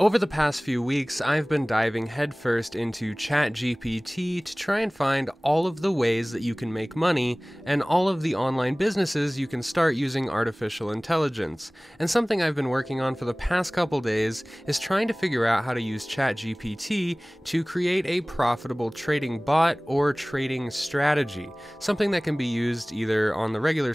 Over the past few weeks, I've been diving headfirst into ChatGPT to try and find all of the ways that you can make money and all of the online businesses you can start using artificial intelligence. And something I've been working on for the past couple days is trying to figure out how to use ChatGPT to create a profitable trading bot or trading strategy, something that can be used either on the regular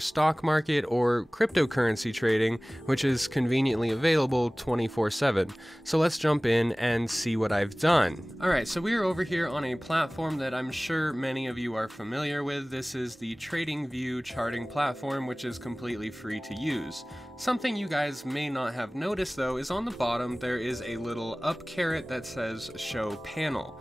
stock market or cryptocurrency trading, which is conveniently available 24 7. So let's jump in and see what I've done. Alright, so we are over here on a platform that I'm sure many of you are familiar with. This is the TradingView charting platform, which is completely free to use. Something you guys may not have noticed though is on the bottom there is a little up caret that says show panel.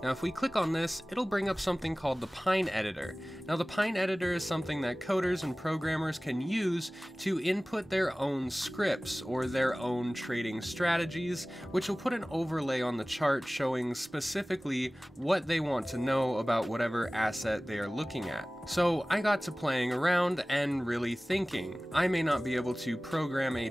Now if we click on this, it'll bring up something called the Pine Editor. Now the Pine Editor is something that coders and programmers can use to input their own scripts or their own trading strategies, which will put an overlay on the chart showing specifically what they want to know about whatever asset they are looking at. So I got to playing around and really thinking. I may not be able to program a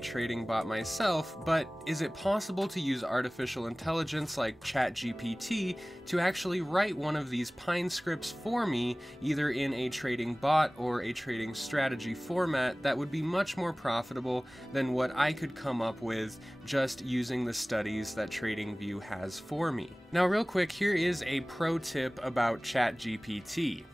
trading bot myself, but is it possible to use artificial intelligence like ChatGPT to actually write one of these Pine scripts for me, either in a trading bot or a trading strategy format that would be much more profitable than what I could come up with just using the studies that TradingView has for me. Now real quick, here is a pro tip about ChatGPT.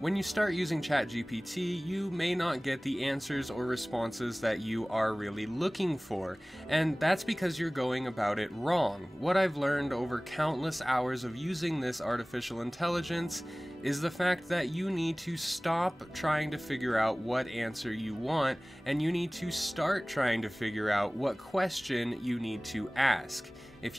When you start using ChatGPT, you may not get the answers or responses that you are really looking for, and that's because you're going about it wrong. What I've learned over countless hours of using this artificial intelligence is the fact that you need to stop trying to figure out what answer you want, and you need to start trying to figure out what question you need to ask. If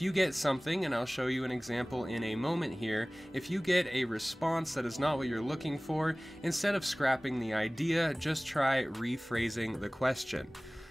you get something, and I'll show you an example in a moment here, if you get a response that is not what you're looking for, instead of scrapping the idea, just try rephrasing the question.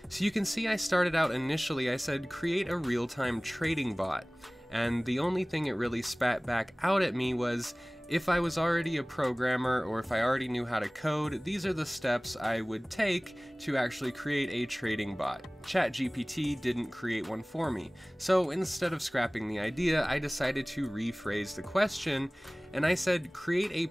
So you can see I started out initially, I said create a real-time trading bot. And the only thing it really spat back out at me was if I was already a programmer or if I already knew how to code, these are the steps I would take to actually create a trading bot. ChatGPT didn't create one for me, so instead of scrapping the idea, I decided to rephrase the question and I said create a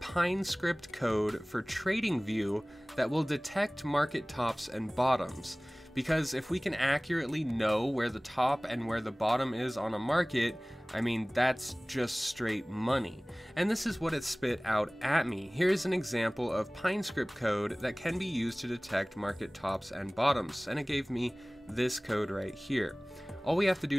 Pine script code for TradingView that will detect market tops and bottoms. Because if we can accurately know where the top and where the bottom is on a market, I mean, that's just straight money. And this is what it spit out at me. Here's an example of PineScript code that can be used to detect market tops and bottoms, and it gave me this code right here. All we have to do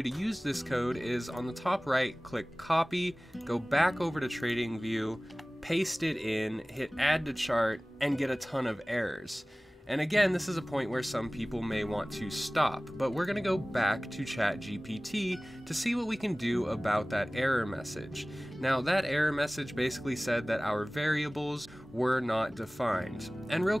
to use this code is on the top right, click copy, go back over to TradingView, paste it in, hit add to chart, and get a ton of errors. And again, this is a point where some people may want to stop, but we're gonna go back to ChatGPT to see what we can do about that error message. Now, that error message basically said that our variables were not defined. And real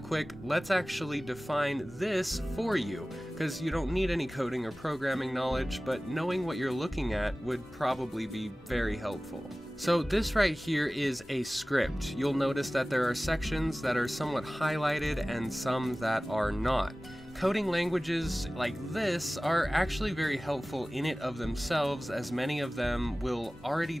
quick, let's actually define this for you, because you don't need any coding or programming knowledge, but knowing what you're looking at would probably be very helpful. So this right here is a script. You'll notice that there are sections that are somewhat highlighted and some that are not. Coding languages like this are actually very helpful in it of themselves as many of them will already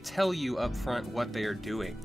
tell you upfront what they are doing.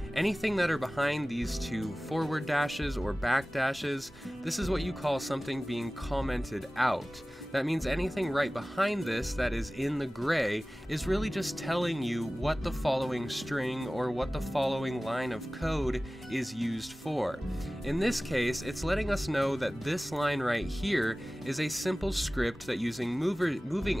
Anything that are behind these two forward dashes or back dashes, this is what you call something being commented out. That means anything right behind this that is in the gray is really just telling you what the following string or what the following line of code is used for. In this case, it's letting us know that this line right here is a simple script that using mover, moving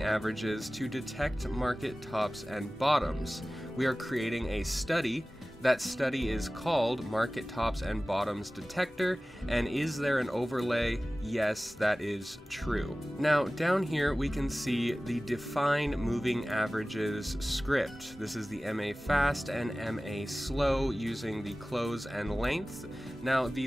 averages to detect market tops and bottoms. We are creating a study that study is called Market Tops and Bottoms Detector, and is there an overlay? Yes, that is true. Now, down here we can see the Define Moving Averages script. This is the MA Fast and MA Slow using the close and length. Now, the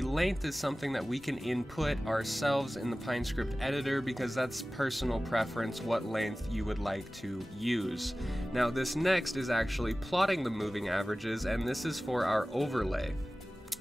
length is something that we can input ourselves in the PineScript editor because that's personal preference what length you would like to use. Now, this next is actually plotting the moving averages, and this is for our overlay.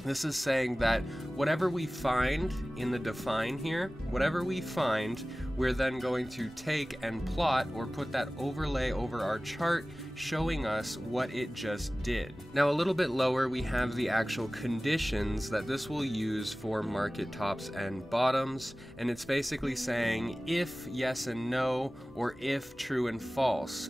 This is saying that whatever we find in the define here, whatever we find, we're then going to take and plot or put that overlay over our chart showing us what it just did. Now a little bit lower we have the actual conditions that this will use for market tops and bottoms and it's basically saying if yes and no or if true and false.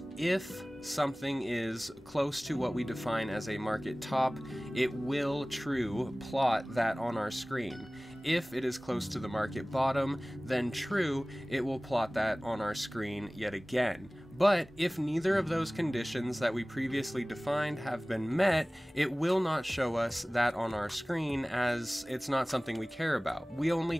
If something is close to what we define as a market top, it will true plot that on our screen. If it is close to the market bottom, then true, it will plot that on our screen yet again. But if neither of those conditions that we previously defined have been met, it will not show us that on our screen as it's not something we care about. We only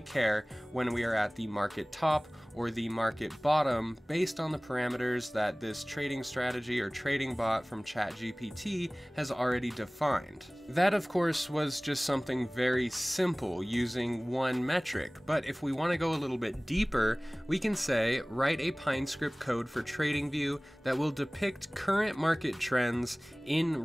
care when we are at the market top or the market bottom based on the parameters that this trading strategy or trading bot from ChatGPT has already defined. That of course was just something very simple using one metric, but if we want to go a little bit deeper, we can say write a PineScript code for TradingView that will depict current market trends in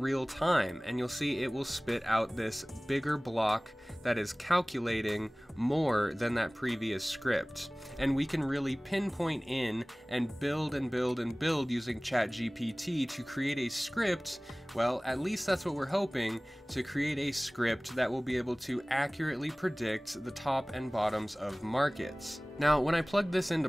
real time, and you'll see it will spit out this bigger block that is calculating more than that previous script. And we can really pinpoint in and build and build and build using ChatGPT to create a script, well, at least that's what we're hoping, to create a script that will be able to accurately predict the top and bottoms of markets. Now, when I plugged this into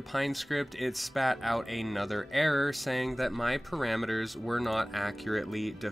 PineScript, it spat out another error saying that my parameters were not accurately defined.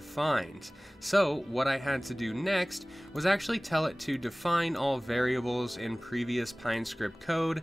So, what I had to do next was actually tell it to define all variables in previous PineScript code.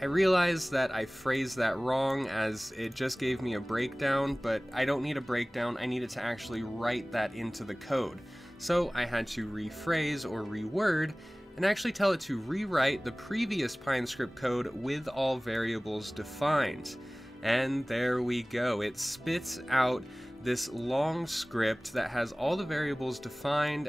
I realized that I phrased that wrong as it just gave me a breakdown, but I don't need a breakdown, I needed to actually write that into the code. So I had to rephrase or reword and actually tell it to rewrite the previous PineScript code with all variables defined. And there we go. It spits out this long script that has all the variables defined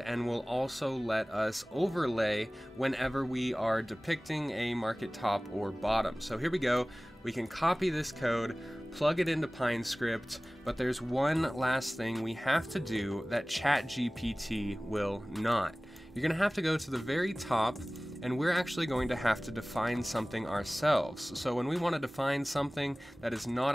and will also let us overlay whenever we are depicting a market top or bottom. So here we go. We can copy this code, plug it into PineScript, but there's one last thing we have to do that ChatGPT will not. You're to have to go to the very top and we're actually going to have to define something ourselves. So when we want to define something that is not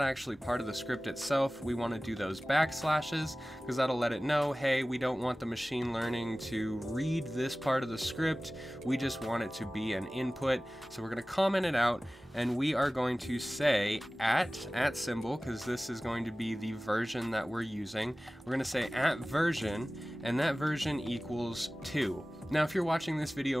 actually part of the script itself, we want to do those backslashes because that'll let it know, hey, we don't want the machine learning to read this part of the script, we just want it to be an input. So we're going to comment it out and we are going to say at, at symbol, because this is going to be the version that we're using. We're going to say at version, and that version equals 2. Now, if you're watching this video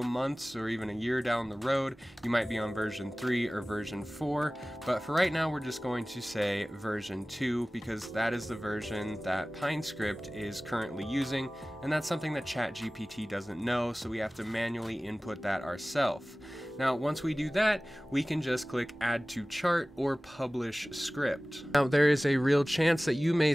months or even a year down the road, you might be on version 3 or version 4, but for right now, we're just going to say version 2 because that is the version that PineScript is currently using, and that's something that ChatGPT doesn't know, so we have to manually input that ourselves. Now, once we do that, we can just click add to chart or publish script. Now, there is a real chance that you may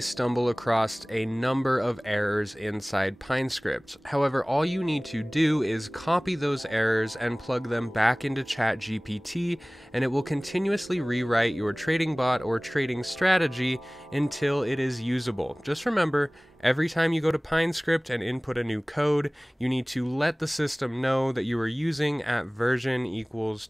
stumble across a number of errors inside PineScript. However, all you need to do is copy those errors and plug them back into ChatGPT, and it will continuously rewrite your trading bot or trading strategy until it is usable. Just remember, Every time you go to PineScript and input a new code, you need to let the system know that you are using at version equals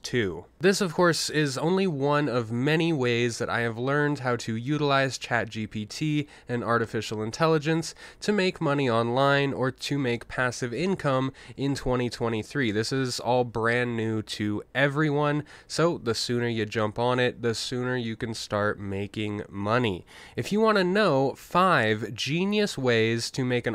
2. This of course is only one of many ways that I have learned how to utilize ChatGPT and artificial intelligence to make money online or to make passive income in 2023. This is all brand new to everyone, so the sooner you jump on it, the sooner you can start making money. If you want to know 5 genius ways to make an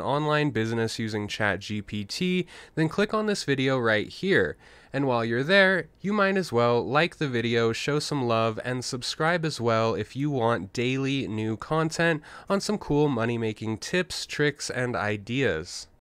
online business using ChatGPT, then click on this video right here. And while you're there, you might as well like the video, show some love, and subscribe as well if you want daily new content on some cool money making tips, tricks, and ideas.